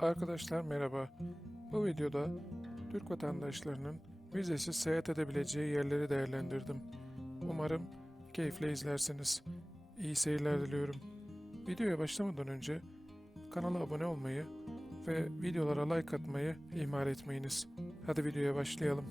Arkadaşlar merhaba. Bu videoda Türk vatandaşlarının vizesiz seyahat edebileceği yerleri değerlendirdim. Umarım keyifle izlersiniz. İyi seyirler diliyorum. Videoya başlamadan önce kanala abone olmayı ve videolara like atmayı ihmal etmeyiniz. Hadi videoya başlayalım.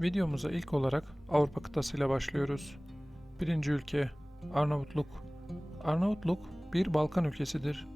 Videomuza ilk olarak Avrupa kıtasıyla başlıyoruz. Birinci ülke Arnavutluk. Arnavutluk bir Balkan ülkesidir.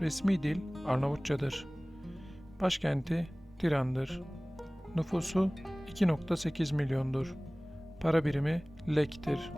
Resmi dil Arnavutçadır. Başkenti Tiran'dır. Nüfusu 2.8 milyondur. Para birimi lektir.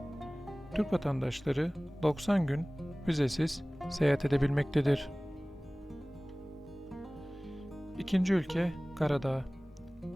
Türk vatandaşları 90 gün vizesiz seyahat edebilmektedir. İkinci ülke Karadağ.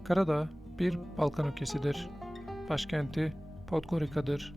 Karadağ bir Balkan ülkesidir. Başkenti Podgorica'dır.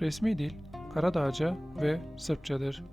Resmi dil Karadağca ve Sırpçadır.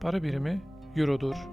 Para birimi Euro'dur.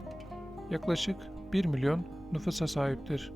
Yaklaşık 1 milyon nüfusa sahiptir.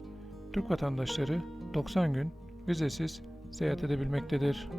Türk vatandaşları 90 gün vizesiz seyahat edebilmektedir.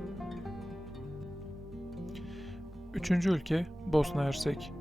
Üçüncü ülke Bosna Hersek.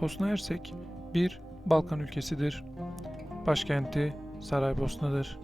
Bosna Hersek bir Balkan ülkesidir. Başkenti Saraybosna'dır.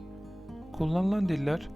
Kullanılan diller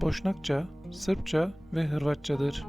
Boşnakça, Sırpça ve Hırvatçadır.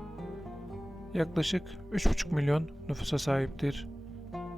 Yaklaşık 3,5 milyon nüfusa sahiptir.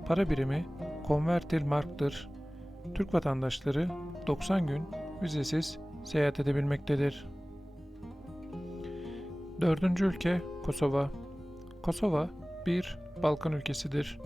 Para birimi Convertil Mark'tır. Türk vatandaşları 90 gün vizesiz seyahat edebilmektedir. Dördüncü ülke Kosova. Kosova bir Balkan ülkesidir.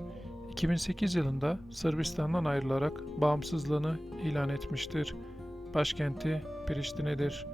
2008 yılında Sırbistan'dan ayrılarak bağımsızlığını ilan etmiştir. Başkenti Priştine'dir.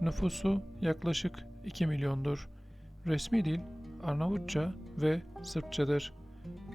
Nüfusu yaklaşık 2 milyondur. Resmi dil Arnavutça ve Sırpçadır.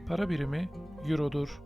Para birimi Euro'dur.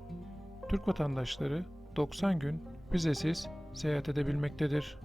Türk vatandaşları 90 gün vizesiz seyahat edebilmektedir.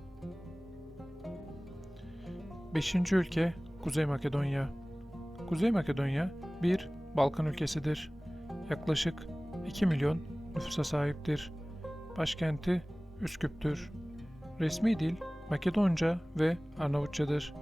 5. ülke Kuzey Makedonya. Kuzey Makedonya bir Balkan ülkesidir. Yaklaşık 2 milyon nüfusa sahiptir. Başkenti Üsküp'tür. Resmi dil Makedonca ve Arnavutçadır.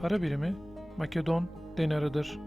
Para birimi Makedon denarıdır.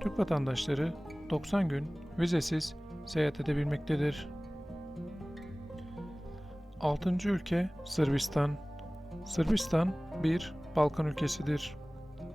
Türk vatandaşları 90 gün vizesiz seyahat edebilmektedir. 6. ülke Sırbistan. Sırbistan bir Balkan ülkesidir.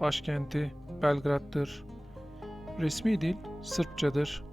Başkenti Belgrad'dır. Resmi dil Sırpçadır.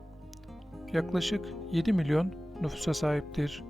Yaklaşık 7 milyon nüfusa sahiptir.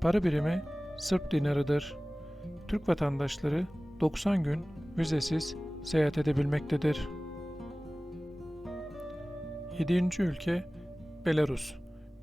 Para birimi Sırp dinarıdır. Türk vatandaşları 90 gün vizesiz seyahat edebilmektedir. 7. ülke Belarus.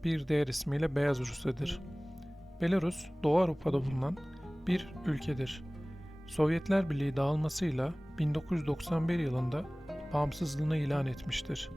Bir diğer ismiyle Beyaz Rusya'dır. Belarus, Doğu Avrupa'da bulunan bir ülkedir. Sovyetler Birliği dağılmasıyla 1991 yılında bağımsızlığını ilan etmiştir.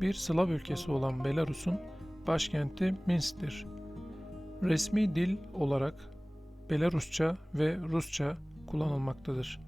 Bir Slav ülkesi olan Belarus'un başkenti Minsk'tir. Resmi dil olarak Belarusça ve Rusça kullanılmaktadır.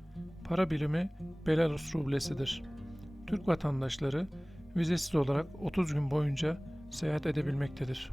Para birimi Belarus rublesidir. Türk vatandaşları vizesiz olarak 30 gün boyunca seyahat edebilmektedir.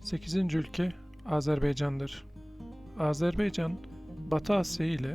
8. ülke Azerbaycan'dır. Azerbaycan, Batı Asya ile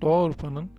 Doğu Avrupa'nın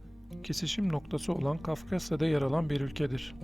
kesişim noktası olan Kafkasya'da yer alan bir ülkedir.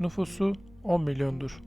Nüfusu 10 milyondur.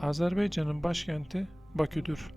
Azerbaycan'ın başkenti Bakü'dür.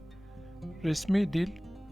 Resmi dil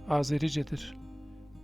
Azericedir.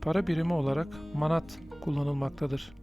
Para birimi olarak manat kullanılmaktadır.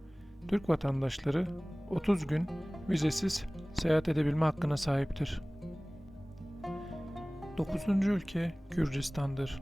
Türk vatandaşları 30 gün vizesiz seyahat edebilme hakkına sahiptir. 9. ülke Gürcistan'dır.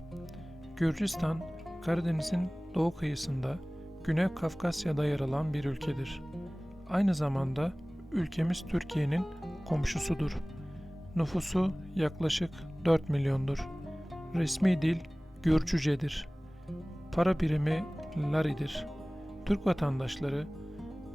Gürcistan, Karadeniz'in doğu kıyısında Güney Kafkasya'da yer alan bir ülkedir. Aynı zamanda ülkemiz Türkiye'nin komşusudur. Nüfusu yaklaşık 4 milyondur. Resmi dil Gürcücedir. Para birimi Lari'dir. Türk vatandaşları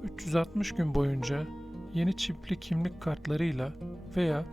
360 gün boyunca yeni çipli kimlik kartlarıyla veya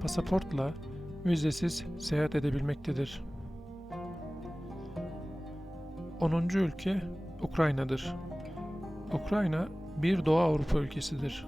pasaportla vizesiz seyahat edebilmektedir. 10. ülke Ukrayna'dır. Ukrayna bir Doğu Avrupa ülkesidir.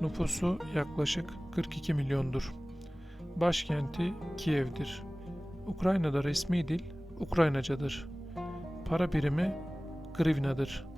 Nüfusu yaklaşık 42 milyondur. Başkenti Kiev'dir. Ukrayna'da resmi dil Ukraynacadır. Para birimi grivnadır.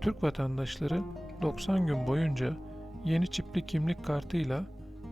Türk vatandaşları 90 gün boyunca yeni çipli kimlik kartıyla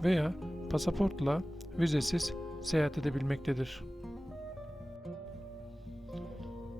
veya pasaportla vizesiz seyahat edebilmektedir.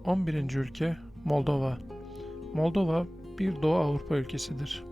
11. ülke Moldova. Moldova bir Doğu Avrupa ülkesidir.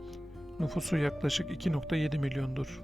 Nüfusu yaklaşık 2.7 milyondur.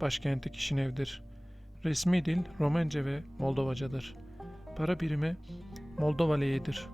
Başkenti Kişinev'dir. Resmi dil Romence ve Moldovacadır. Para birimi Moldova leyidir.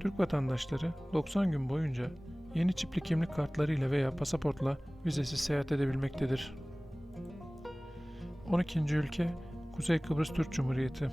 Türk vatandaşları 90 gün boyunca yeni çipli kimlik kartlarıyla veya pasaportla vizesiz seyahat edebilmektedir. 12. ülke Kuzey Kıbrıs Türk Cumhuriyeti.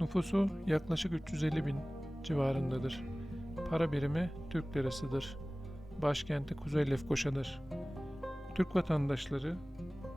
Nüfusu yaklaşık 350 bin civarındadır. Para birimi Türk lirasıdır. Başkenti Kuzey Lefkoşa'dır. Türk vatandaşları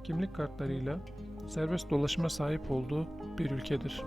kimlik kartlarıyla serbest dolaşıma sahip olduğu bir ülkedir.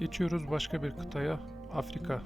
Geçiyoruz başka bir kıtaya, Afrika.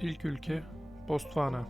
İlk ülke Botswana.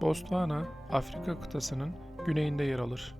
Botswana, Afrika kıtasının güneyinde yer alır.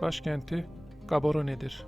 Başkenti Gaborone,'dir.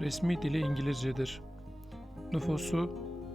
Resmi dili İngilizcedir. Nüfusu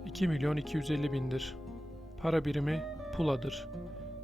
2 milyon 250 bindir. Para birimi Pula'dır.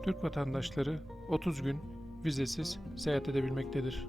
Türk vatandaşları 30 gün vizesiz seyahat edebilmektedir.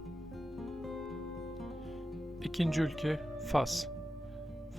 İkinci ülke Fas.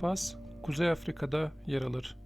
Fas, Kuzey Afrika'da yer alır.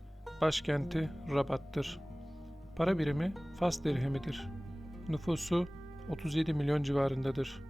Başkenti Rabat'tır. Para birimi Fas dirhemidir. Nüfusu 37 milyon civarındadır.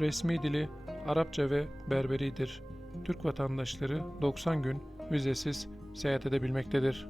Resmi dili Arapça ve Berberidir. Türk vatandaşları 90 gün vizesiz seyahat edebilmektedir.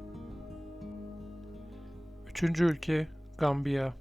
Üçüncü ülke Gambiya.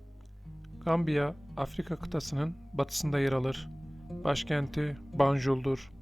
Gambiya, Afrika kıtasının batısında yer alır. Başkenti Banjul'dur.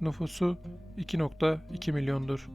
Nüfusu 2.2 milyondur.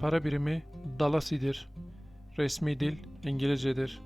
Para birimi Dalasi'dir. Resmi dil İngilizcedir.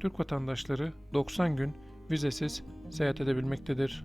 Türk vatandaşları 90 gün vizesiz seyahat edebilmektedir.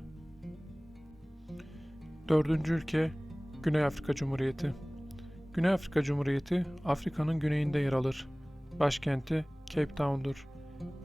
Dördüncü ülke Güney Afrika Cumhuriyeti. Güney Afrika Cumhuriyeti Afrika'nın güneyinde yer alır. Başkenti Cape Town'dur.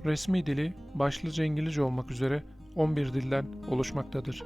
Resmi dili başlıca İngilizce olmak üzere 11 dilden oluşmaktadır.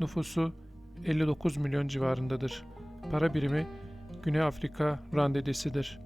Nüfusu 59 milyon civarındadır. Para birimi Güney Afrika randedesidir.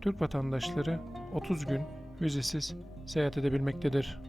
Türk vatandaşları 30 gün vizesiz seyahat edebilmektedir.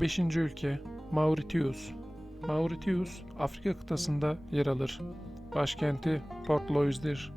5. ülke Mauritius. Mauritius Afrika kıtasında yer alır. Başkenti Port Louis'dir.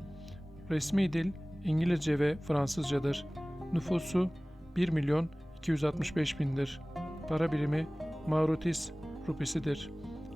Resmi dil İngilizce ve Fransızcadır. Nüfusu 1 milyon 265 bindir. Para birimi Mauritius rupisidir.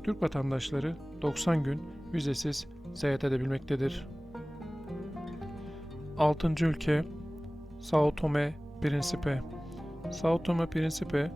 Türk vatandaşları 90 gün vizesiz seyahat edebilmektedir. 6. ülke Sao Tome Principe. Sao Tome Principe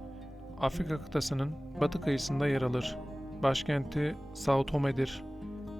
Afrika kıtasının batı kıyısında yer alır. Başkenti Sao Tome'dir.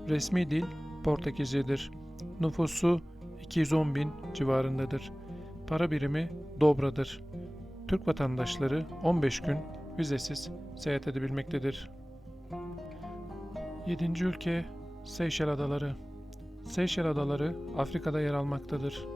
Resmi dil Portekizcedir. Nüfusu 210 bin civarındadır. Para birimi Dobra'dır. Türk vatandaşları 15 gün vizesiz seyahat edebilmektedir. 7. ülke Seyşel Adaları. Seyşel Adaları Afrika'da yer almaktadır.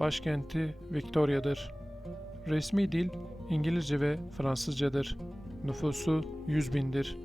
Başkenti Victoria'dır. Resmi dil İngilizce ve Fransızcadır. Nüfusu 100 bindir.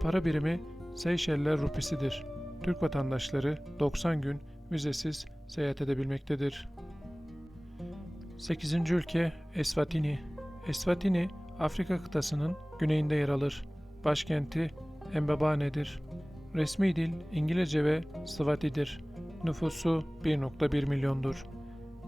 Para birimi Seyşeller rupisidir. Türk vatandaşları 90 gün vizesiz seyahat edebilmektedir. 8. ülke Eswatini. Eswatini, Afrika kıtasının güneyinde yer alır. Başkenti Mbabane'dir. Resmi dil İngilizce ve Swati'dir. Nüfusu 1.1 milyondur.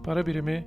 Para birimi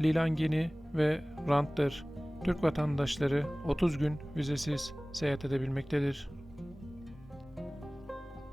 Lilangeni ve Rand'dır. Türk vatandaşları 30 gün vizesiz seyahat edebilmektedir.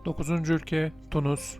9. ülke Tunus.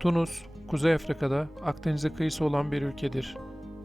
Tunus, Kuzey Afrika'da Akdeniz'e kıyısı olan bir ülkedir.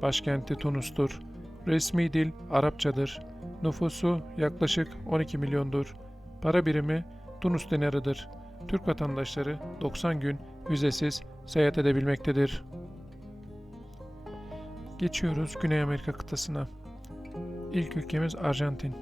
Başkenti Tunus'tur. Resmi dil Arapçadır. Nüfusu yaklaşık 12 milyondur. Para birimi Tunus dinarıdır. Türk vatandaşları 90 gün vizesiz seyahat edebilmektedir. Geçiyoruz Güney Amerika kıtasına. İlk ülkemiz Arjantin.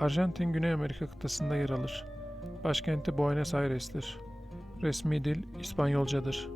Arjantin Güney Amerika kıtasında yer alır. Başkenti Buenos Aires'tir. Resmi dil İspanyolcadır.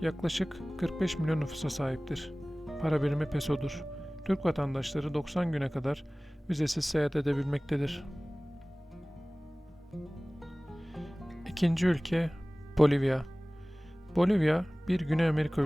Yaklaşık 45 milyon nüfusa sahiptir. Para birimi pesodur. Türk vatandaşları 90 güne kadar vizesiz seyahat edebilmektedir. İkinci ülke Bolivya. Bolivya bir Güney Amerika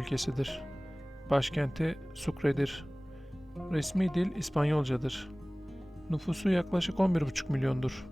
Nüfusu yaklaşık 11,5 milyondur.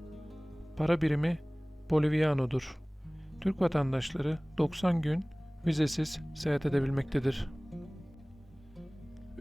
Para birimi Boliviano'dur. Türk vatandaşları 90 gün vizesiz seyahat edebilmektedir.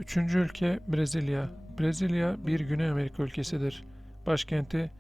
Üçüncü ülke Brezilya. Brezilya bir Güney Amerika ülkesidir. Başkenti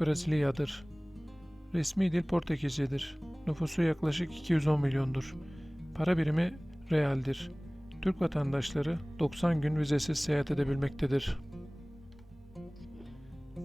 Brezilya'dır. Resmi dil Portekizcedir. Nüfusu yaklaşık 210 milyondur. Para birimi realdir. Türk vatandaşları 90 gün vizesiz seyahat edebilmektedir.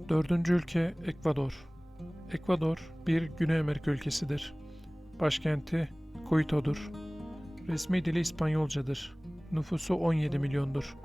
Dördüncü ülke Ekvador. Ekvador bir Güney Amerika ülkesidir. Başkenti Quito'dur. Resmi dili İspanyolcadır. Nüfusu 17 milyondur.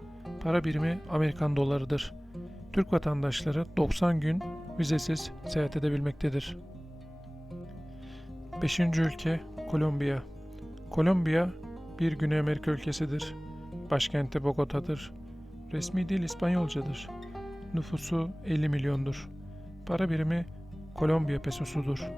Para birimi Amerikan dolarıdır. Türk vatandaşları 90 gün vizesiz seyahat edebilmektedir. Beşinci ülke Kolombiya. Kolombiya bir Güney Amerika ülkesidir. Başkenti Bogota'dır. Resmi dil İspanyolcadır. Nüfusu 50 milyondur. Para birimi Kolombiya pesosudur.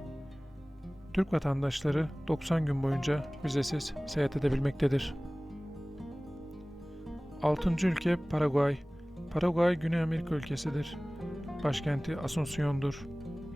Türk vatandaşları 90 gün boyunca vizesiz seyahat edebilmektedir. 6. ülke Paraguay. Paraguay Güney Amerika ülkesidir. Başkenti Asunción'dur.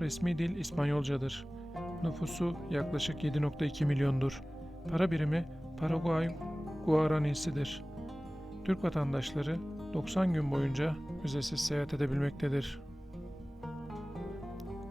Resmi dil İspanyolcadır. Nüfusu yaklaşık 7.2 milyondur. Para birimi Paraguay Guaranisi'dir. Türk vatandaşları 90 gün boyunca vizesiz seyahat edebilmektedir.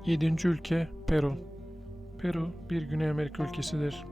7. ülke Peru. Peru bir Güney Amerika ülkesidir.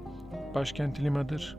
Başkenti Lima'dır.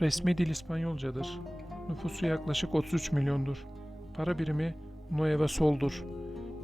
Resmi dil İspanyolcadır. Nüfusu yaklaşık 33 milyondur. Para birimi Nueva Sol'dur.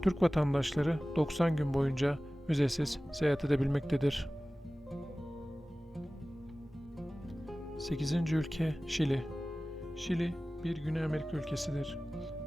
Türk vatandaşları 90 gün boyunca vizesiz seyahat edebilmektedir. 8. ülke Şili. Şili bir Güney Amerika ülkesidir.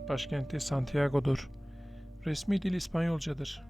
Başkenti Santiago'dur. Resmi dil İspanyolcadır.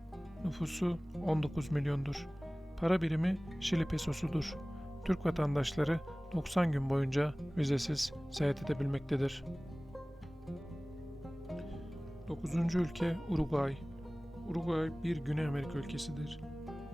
Nüfusu 19 milyondur. Para birimi Şili pesosudur. Türk vatandaşları 90 gün boyunca vizesiz seyahat edebilmektedir. 9. ülke Uruguay. Uruguay bir Güney Amerika ülkesidir.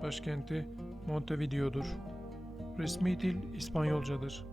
Başkenti Montevideo'dur. Resmi dil İspanyolcadır.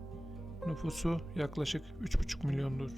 Nüfusu yaklaşık 3,5 milyondur.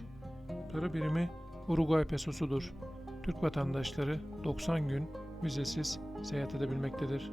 Para birimi Uruguay pesosudur. Türk vatandaşları 90 gün vizesiz seyahat edebilmektedir.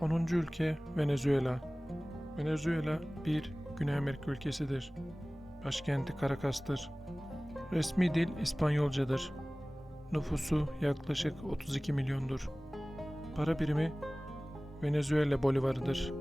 10. ülke Venezuela. Venezuela bir Güney Amerika ülkesidir. Başkenti Caracas'tır. Resmi dil İspanyolcadır. Nüfusu yaklaşık 32 milyondur. Para birimi Venezuela Bolivarıdır.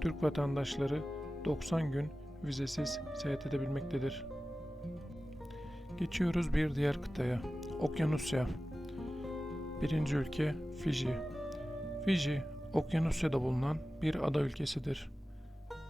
Türk vatandaşları 90 gün vizesiz seyahat edebilmektedir. Geçiyoruz bir diğer kıtaya. Okyanusya. Birinci ülke Fiji. Fiji, Okyanusya'da bulunan bir ada ülkesidir.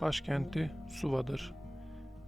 Başkenti Suva'dır.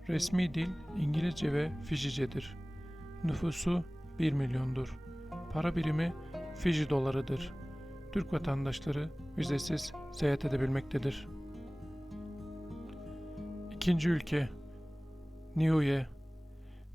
Resmi dil İngilizce ve Fijicedir. Nüfusu 1 milyondur. Para birimi Fiji dolarıdır. Türk vatandaşları vizesiz seyahat edebilmektedir. İkinci ülke Niue.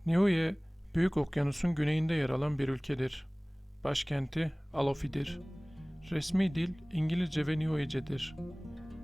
Niue, Büyük Okyanus'un güneyinde yer alan bir ülkedir. Başkenti Alofi'dir. Resmi dil İngilizce ve Niue'cedir.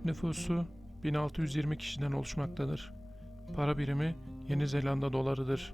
Nüfusu 1620 kişiden oluşmaktadır. Para birimi Yeni Zelanda dolarıdır.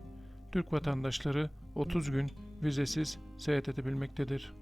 Türk vatandaşları 30 gün vizesiz seyahat edebilmektedir.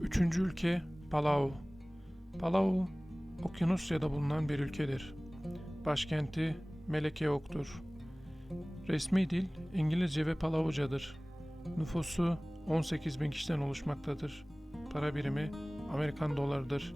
Üçüncü ülke Palau. Palau, Okyanusya'da bulunan bir ülkedir. Başkenti Melekeok'tur. Resmi dil İngilizce ve Palavcadır. Nüfusu 18 bin kişiden oluşmaktadır. Para birimi Amerikan dolarıdır.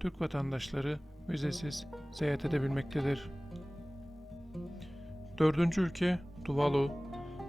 Türk vatandaşları vizesiz seyahat edebilmektedir. Dördüncü ülke Tuvalu.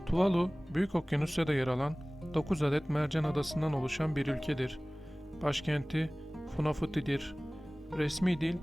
Tuvalu, Büyük Okyanusya'da yer alan 9 adet mercan adasından oluşan bir ülkedir. Başkenti Funafuti'dir. Resmi dil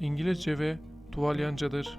İngilizce ve Tuvalyancadır.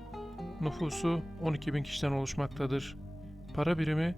Nüfusu 12 bin kişiden oluşmaktadır. Para birimi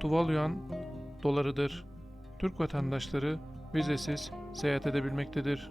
Tuvalyan dolarıdır. Türk vatandaşları vizesiz seyahat edebilmektedir.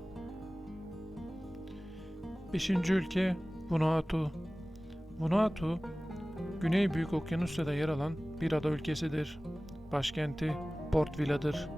Beşinci ülke Vanuatu. Vanuatu, Güney Büyük Okyanusya'da yer alan bir ada ülkesidir. Başkenti Port Villa'dır.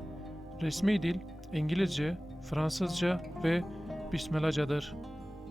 Resmi dil İngilizce, Fransızca ve Bismillahcadır.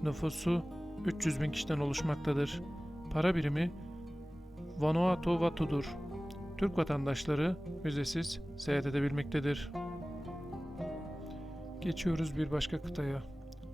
Nüfusu 300 bin kişiden oluşmaktadır. Para birimi Vanuatu Vatu'dur. Türk vatandaşları vizesiz seyahat edebilmektedir. Geçiyoruz bir başka kıtaya.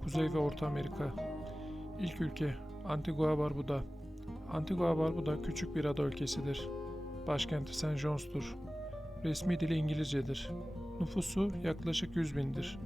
Kuzey ve Orta Amerika. İlk ülke Antigua Barbuda. Antigua Barbuda küçük bir ada ülkesidir. Başkenti St. John's'tur. Resmi dili İngilizcedir. Nüfusu yaklaşık 100 bindir.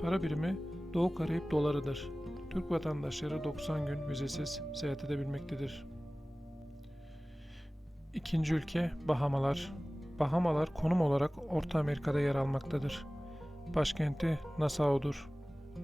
Para birimi Doğu Karayip dolarıdır. Türk vatandaşları 90 gün vizesiz seyahat edebilmektedir. İkinci ülke Bahamalar. Bahamalar konum olarak Orta Amerika'da yer almaktadır. Başkenti Nassau'dur.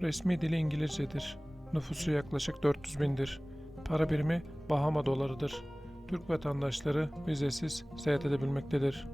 Resmi dili İngilizcedir. Nüfusu yaklaşık 400 bindir. Para birimi Bahama dolarıdır. Türk vatandaşları vizesiz seyahat edebilmektedir.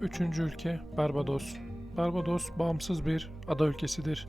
Üçüncü ülke Barbados. Barbados bağımsız bir ada ülkesidir.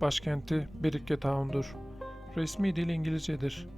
Başkenti Birike Town'dur. Resmi dil İngilizcedir.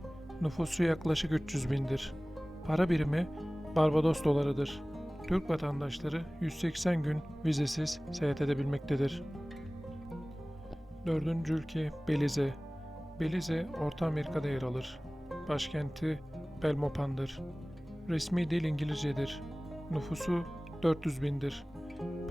Nüfusu yaklaşık 300 bindir. Para birimi Barbados dolarıdır. Türk vatandaşları 180 gün vizesiz seyahat edebilmektedir. Dördüncü ülke Belize. Belize Orta Amerika'da yer alır. Başkenti Belmopan'dır. Resmi dil İngilizcedir. Nüfusu 400 bindir.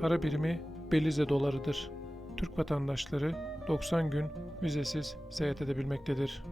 Para birimi Belize dolarıdır. Türk vatandaşları 90 gün vizesiz seyahat edebilmektedir.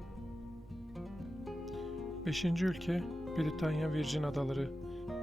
Beşinci ülke Britanya Virgin Adaları.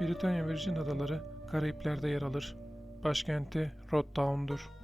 Britanya Virgin Adaları Karayipler'de yer alır. Başkenti Town'dur.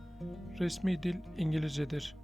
Resmi dil İngilizcedir.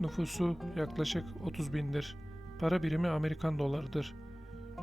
Nüfusu yaklaşık 30 bindir. Para birimi Amerikan dolarıdır.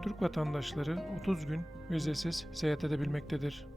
Türk vatandaşları 30 gün vizesiz seyahat edebilmektedir.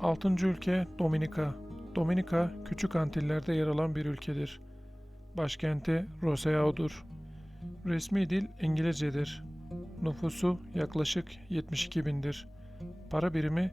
Altıncı ülke Dominika. Dominika, Küçük Antiller'de yer alan bir ülkedir. Başkenti Roseau'dur. Resmi dil İngilizcedir. Nüfusu yaklaşık 72 bindir. Para birimi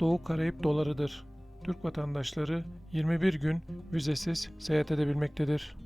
Doğu Karayip dolarıdır. Türk vatandaşları 21 gün vizesiz seyahat edebilmektedir.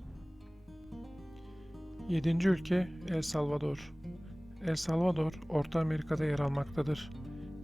7. ülke El Salvador. El Salvador, Orta Amerika'da yer almaktadır.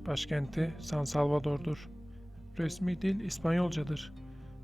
Başkenti San Salvador'dur. Resmi dil İspanyolcadır.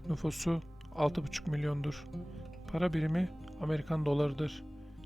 Nüfusu 6,5 milyondur. Para birimi Amerikan dolarıdır.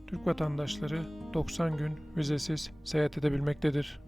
Türk vatandaşları 90 gün vizesiz seyahat edebilmektedir.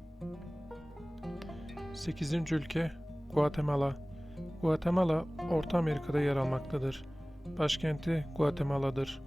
8. ülke Guatemala. Guatemala Orta Amerika'da yer almaktadır. Başkenti Guatemala'dır.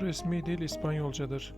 Resmi dil İspanyolcadır.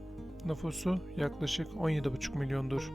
Nüfusu yaklaşık 17,5 milyondur.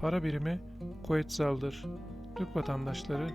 Para birimi Quetzal'dır. Türk vatandaşları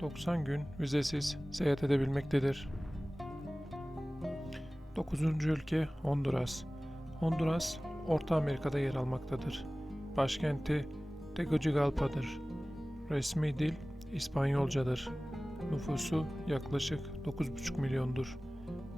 90 gün vizesiz seyahat edebilmektedir. 9. ülke Honduras. Honduras, Orta Amerika'da yer almaktadır. Başkenti Tegucigalpa'dır. Resmi dil İspanyolcadır. Nüfusu yaklaşık 9,5 milyondur.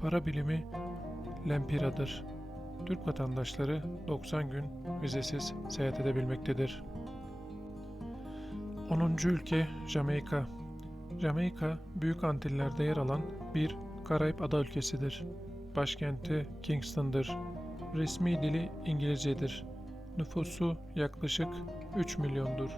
Para bilimi Lempira'dır. Türk vatandaşları 90 gün vizesiz seyahat edebilmektedir. 10. ülke Jamaika. Jamaika, Büyük Antiller'de yer alan bir Karayip ada ülkesidir. Başkenti Kingston'dır. Resmi dili İngilizcedir. Nüfusu yaklaşık 3 milyondur.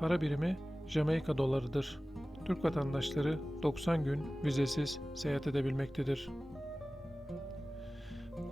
Para birimi Jamaika dolarıdır. Türk vatandaşları 90 gün vizesiz seyahat edebilmektedir.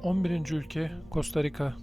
11. ülke Costa Rica.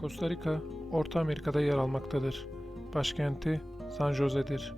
Costa Rica, Orta Amerika'da yer almaktadır. Başkenti San Jose'dir.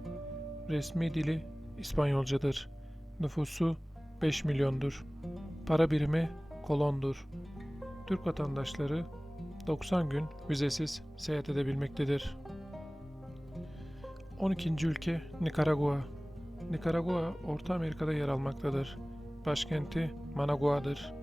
Resmi dili İspanyolcadır. Nüfusu 5 milyondur. Para birimi kolondur. Türk vatandaşları 90 gün vizesiz seyahat edebilmektedir. 12. ülke Nikaragua. Nikaragua, Orta Amerika'da yer almaktadır. Başkenti Managua'dır.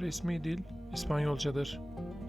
Resmi dil İspanyolcadır.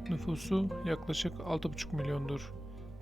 Nüfusu yaklaşık 6,5 milyondur.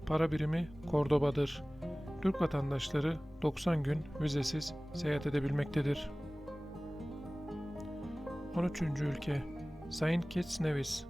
Para birimi Kordoba'dır. Türk vatandaşları 90 gün vizesiz seyahat edebilmektedir. 13. ülke Saint Kitts Nevis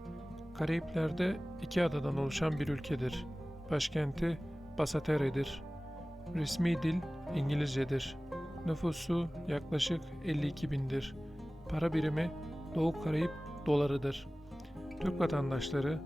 Karayipler'de iki adadan oluşan bir ülkedir. Başkenti Basatere'dir. Resmi dil İngilizcedir. Nüfusu yaklaşık 52 bindir. Para birimi Doğu Karayip dolarıdır. Türk vatandaşları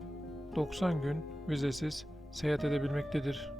90 gün vizesiz seyahat edebilmektedir.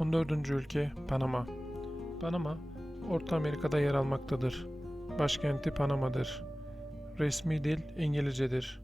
14. ülke Panama. Panama, Orta Amerika'da yer almaktadır. Başkenti Panama'dır. Resmi dil İngilizcedir.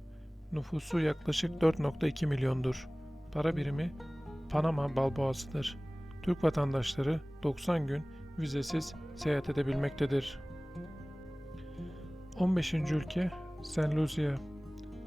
Nüfusu yaklaşık 4.2 milyondur. Para birimi Panama Balboası'dır. Türk vatandaşları 90 gün vizesiz seyahat edebilmektedir. 15. ülke Saint Lucia.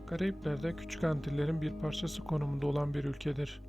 Karayipler'de Küçük Antillerin bir parçası konumunda olan bir ülkedir.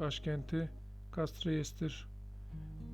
Başkenti Castreyes'tir.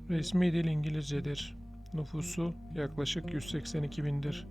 Resmi dil İngilizcedir. Nüfusu yaklaşık 182 bindir.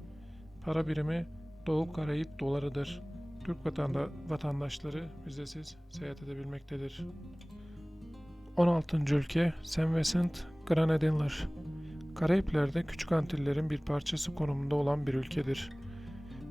Para birimi Doğu Karayip dolarıdır. Türk vatanda- vatandaşları vizesiz seyahat edebilmektedir. 16. ülke Saint Vincent Grenadinler. Karayipler'de Küçük Antillerin bir parçası konumunda olan bir ülkedir.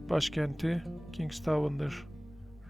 Başkenti Kingstown'dır.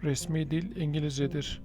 Resmi dil İngilizcedir.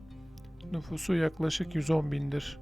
Nüfusu yaklaşık 110 bindir.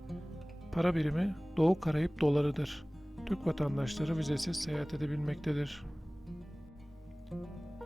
Para birimi Doğu Karayip dolarıdır. Türk vatandaşları vizesiz seyahat edebilmektedir.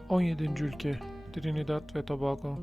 17. ülke Trinidad ve Tobago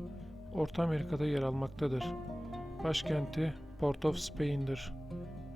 Orta Amerika'da yer almaktadır. Başkenti Port of Spain'dir.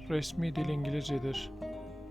Resmi dil İngilizcedir.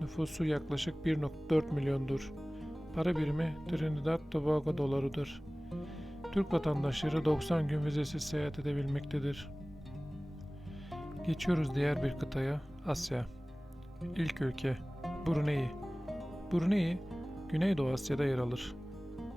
Nüfusu yaklaşık 1.4 milyondur. Para birimi Trinidad Tobago dolarıdır. Türk vatandaşları 90 gün vizesiz seyahat edebilmektedir. Geçiyoruz diğer bir kıtaya, Asya. İlk ülke, Brunei. Brunei, Güneydoğu Asya'da yer alır.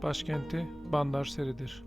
Başkenti Bandar Seri'dir.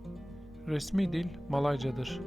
Resmi dil Malaycadır.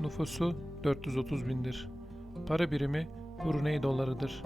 Nüfusu 430 bindir. Para birimi Brunei dolarıdır.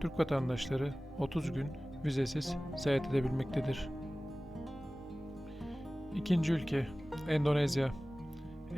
Türk vatandaşları 30 gün vizesiz seyahat edebilmektedir. İkinci ülke Endonezya.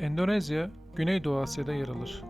Endonezya Güneydoğu Asya'da yer alır.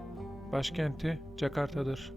Başkenti Jakarta'dır.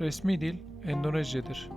Resmi dil Endonezcedir.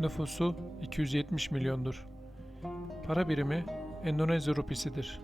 Nüfusu 270 milyondur. Para birimi Endonezya rupisidir.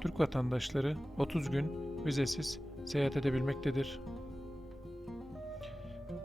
Türk vatandaşları 30 gün vizesiz seyahat edebilmektedir.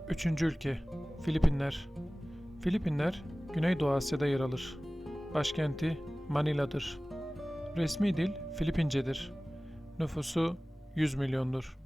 Üçüncü ülke Filipinler. Filipinler Güneydoğu Asya'da yer alır. Başkenti Manila'dır. Resmi dil Filipincedir. Nüfusu 100 milyondur.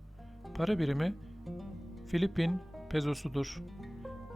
Para birimi Filipin pezosudur.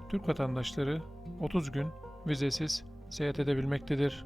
Türk vatandaşları 30 gün vizesiz seyahat edebilmektedir.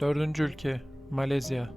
Dördüncü ülke Malezya.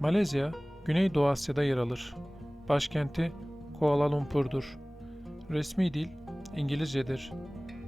Malezya Güneydoğu Asya'da yer alır. Başkenti Kuala Lumpur'dur. Resmi dil İngilizcedir.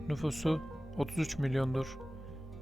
Nüfusu 33 milyondur.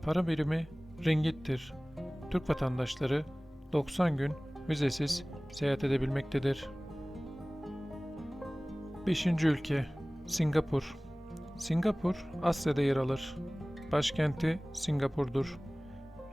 Para birimi ringgittir. Türk vatandaşları 90 gün vizesiz seyahat edebilmektedir. 5. ülke Singapur. Singapur Asya'da yer alır. Başkenti Singapur'dur.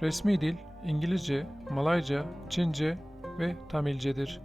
Resmi dil İngilizce, Malayca, Çince ve Tamilcedir.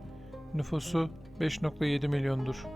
Nüfusu 5.7 milyondur.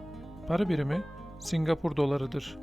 Para birimi Singapur dolarıdır.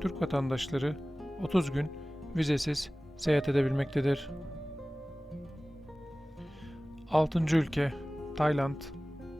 Türk vatandaşları 30 gün vizesiz seyahat edebilmektedir. 6. ülke Tayland.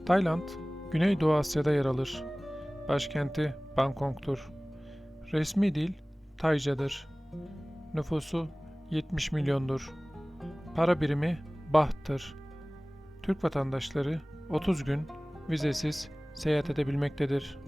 Tayland, Güneydoğu Asya'da yer alır. Başkenti Bangkok'tur. Resmi dil Taycadır. Nüfusu 70 milyondur. Para birimi Baht'tır. Türk vatandaşları 30 gün vizesiz seyahat edebilmektedir.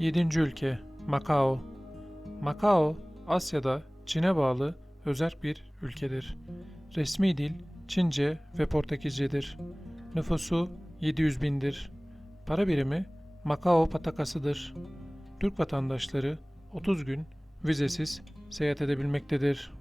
7. ülke Macao. Macao, Asya'da Çin'e bağlı özel bir ülkedir. Resmi dil Çince ve Portekizcedir. Nüfusu 700 bindir. Para birimi Macao patakasıdır. Türk vatandaşları 30 gün vizesiz seyahat edebilmektedir.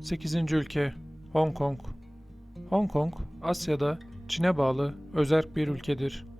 8. ülke Hong Kong. Hong Kong, Asya'da Çin'e bağlı özerk bir ülkedir.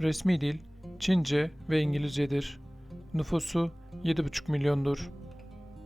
Resmi dil Çince ve İngilizcedir. Nüfusu 7,5 milyondur.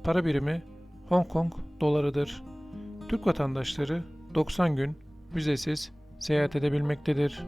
Para birimi Hong Kong dolarıdır. Türk vatandaşları 90 gün vizesiz seyahat edebilmektedir.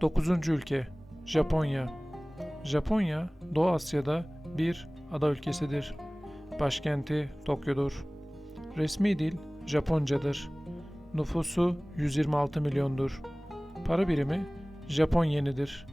9. ülke Japonya. Japonya, Doğu Asya'da bir ada ülkesidir. Başkenti Tokyo'dur. Resmi dil Japoncadır. Nüfusu 126 milyondur. Para birimi Japon yenidir.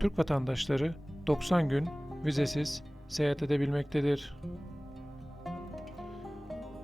Türk vatandaşları 90 gün vizesiz seyahat edebilmektedir.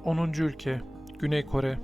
10. ülke Güney Kore.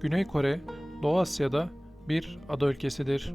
Güney Kore, Doğu Asya'da bir ada ülkesidir.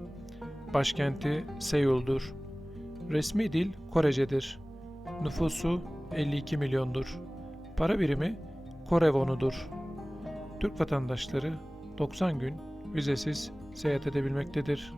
Başkenti Seul'dur. Resmi dil Korecedir. Nüfusu 52 milyondur. Para birimi Kore wonudur. Türk vatandaşları 90 gün vizesiz seyahat edebilmektedir.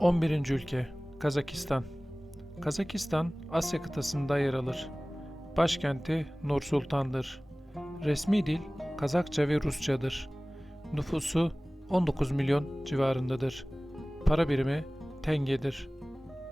11. ülke Kazakistan. Kazakistan Asya kıtasında yer alır. Başkenti Nur Sultan'dır. Resmi dil Kazakça ve Rusçadır. Nüfusu 19 milyon civarındadır. Para birimi tengedir.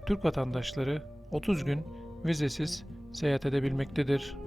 Türk vatandaşları 30 gün vizesiz seyahat edebilmektedir.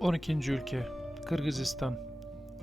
12. ülke Kırgızistan.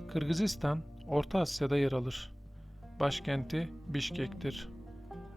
Kırgızistan Orta Asya'da yer alır. Başkenti Bişkek'tir.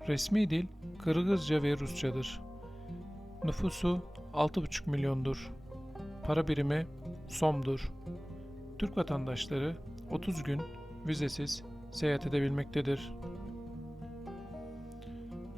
Resmi dil Kırgızca ve Rusçadır. Nüfusu 6,5 milyondur. Para birimi Som'dur. Türk vatandaşları 30 gün vizesiz seyahat edebilmektedir.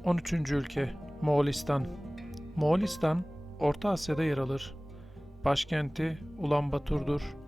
13. ülke Moğolistan. Moğolistan Orta Asya'da yer alır. Başkenti Ulanbator'dur.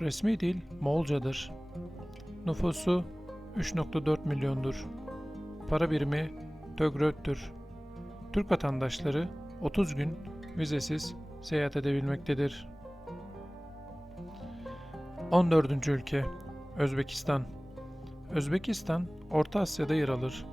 Resmi dil Moğolcadır. Nüfusu 3.4 milyondur. Para birimi Tögröt'tür. Türk vatandaşları 30 gün vizesiz seyahat edebilmektedir. 14. ülke Özbekistan. Özbekistan Orta Asya'da yer alır.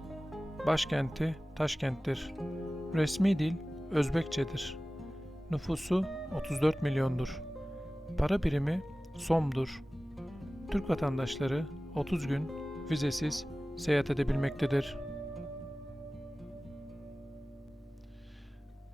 Başkenti Taşkent'tir. Resmi dil Özbekçedir. Nüfusu 34 milyondur. Para birimi Som'dur. Türk vatandaşları 30 gün vizesiz seyahat edebilmektedir.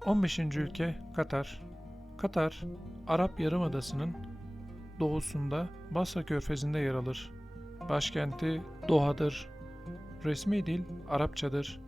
15. ülke Katar. Katar, Arap Yarımadası'nın doğusunda Basra Körfezi'nde yer alır. Başkenti Doha'dır. Resmi dil Arapçadır.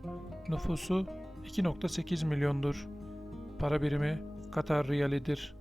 Nüfusu 2.8 milyondur. Para birimi Katar Riyalidir.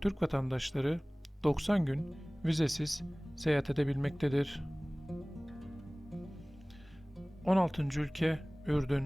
Türk vatandaşları 90 gün vizesiz seyahat edebilmektedir. 16. ülke Ürdün.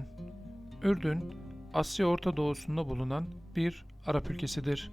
Ürdün, Asya Orta Doğusu'nda bulunan bir Arap ülkesidir.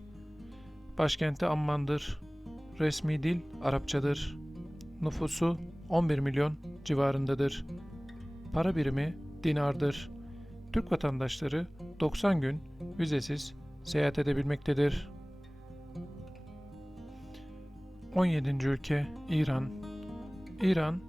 Başkenti Amman'dır. Resmi dil Arapçadır. Nüfusu 11 milyon civarındadır. Para birimi dinardır. Türk vatandaşları 90 gün vizesiz seyahat edebilmektedir. 17. ülke İran. İran,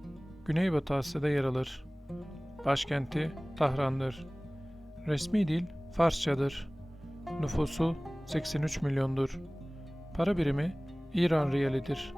Güneybatı Asya'da yer alır. Başkenti Tahran'dır. Resmi dil Farsçadır. Nüfusu 83 milyondur. Para birimi İran riyalidir.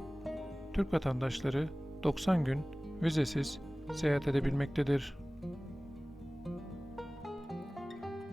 Türk vatandaşları 90 gün vizesiz seyahat edebilmektedir.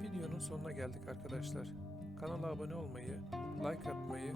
Videonun sonuna geldik arkadaşlar. Kanala abone olmayı, like atmayı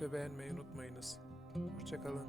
ve beğenmeyi unutmayınız. Hoşçakalın.